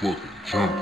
motherfucking jumping,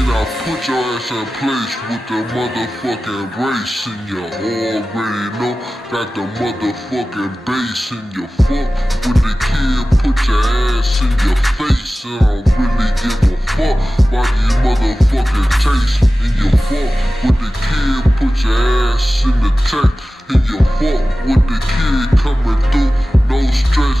put your ass in place with the motherfucking brace. And you already know, got the motherfucking bass. in your fuck with the kid, put your ass in your face. And I don't really give a fuck about these motherfucking taste. And you fuck with the kid, put your ass in the tank. And your fuck with the kid coming through, no stress.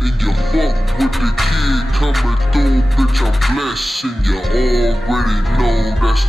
And your fuck with the kid coming through, bitch, I'm blessed. And you already know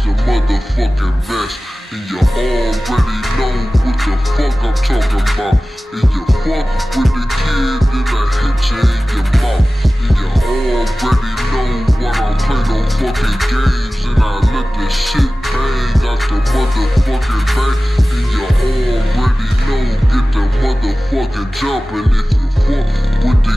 the motherfucking best. And you already know what the fuck I'm talking about. And you fuck with the kid, then I hit you in your mouth. And you already know I don't play no fucking games. And I let the shit bang out the motherfucking bang. And you already know, get the motherfucking jumping. If you fuck with the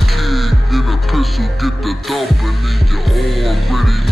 kid, then a pistol get the dumping. And you already know, and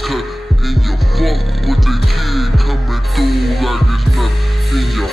repercut. And you fuck with the kid coming through like it's nothing. And you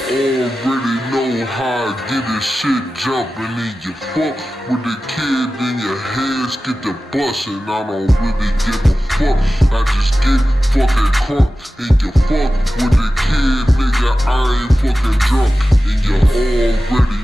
already know how I get this shit jumping. And you fuck with the kid, then your hands get the bustin'. I don't really give a fuck. I just get fucking crunk. And you fuck with the kid, nigga. I ain't fucking drunk. And you already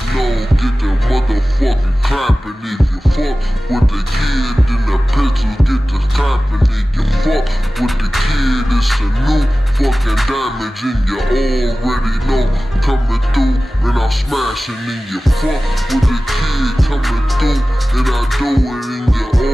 clapping. If you fuck with the kid, then the pencil get the clapping. And you fuck with the kid, it's a new fucking damage. And you already know, coming through, and I'm smashing. And you fuck with the kid coming through, and I do it. And you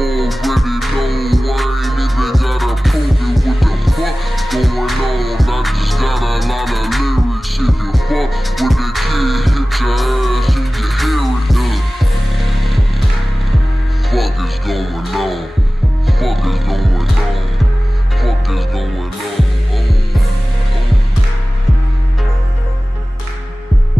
fuck is going on? Fuck is going on?